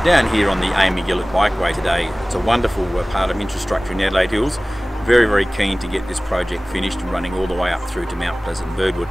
Down here on the Amy Gillett Bikeway today, it's a wonderful uh, part of infrastructure in Adelaide Hills. Very, very keen to get this project finished and running all the way up through to Mount Pleasant and Birdwood.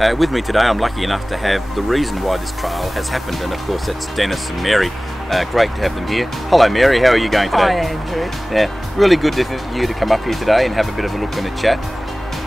Uh, with me today, I'm lucky enough to have the reason why this trial has happened, and of course that's Denis and Mary. Uh, great to have them here. Hello, Mary. How are you going today? Hi, Andrew. Yeah, really good to you to come up here today and have a bit of a look and a chat.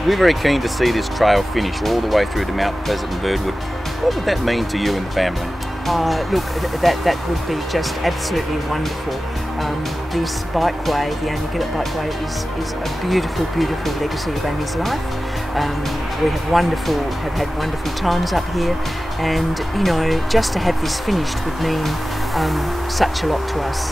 We're very keen to see this trail finish all the way through to Mount Pleasant and Birdwood. What would that mean to you and the family? Uh, look, that that would be just absolutely wonderful. Um, this bikeway, the Amy Gillett Bikeway, is is a beautiful, beautiful legacy of Amy's life. Um, we have wonderful, have had wonderful times up here, and you know, just to have this finished would mean um, such a lot to us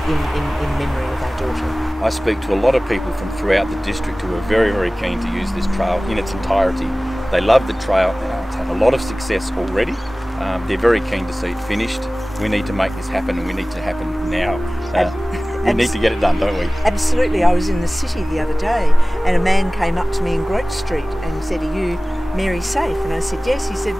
in, in, in memory of our daughter. I speak to a lot of people from throughout the district who are very, very keen to use this trail in its entirety. They love the trail. It's had a lot of success already. Um, they're very keen to see it finished. We need to make this happen, and we need to happen now. Uh, we need to get it done, don't we? Absolutely. I was in the city the other day, and a man came up to me in Grote Street and said, "Are you Mary Safe?" And I said, "Yes." He said,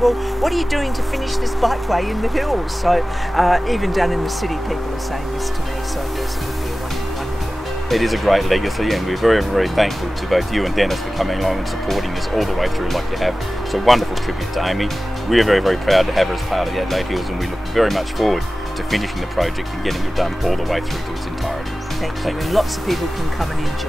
"Well, what are you doing to finish this bikeway in the hills?" So uh, even down in the city, people are saying this to me. So yes, it would be a wonderful. It is a great legacy, and we're very, very thankful to both you and Denis for coming along and supporting us all the way through, like you have. It's a wonderful tribute to Amy. We're very, very proud to have her as part of the Adelaide Hills, and we look very much forward to finishing the project and getting it done all the way through to its entirety. Thank you. You. And lots of people can come and enjoy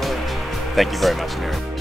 it. Thank you very much, Mary.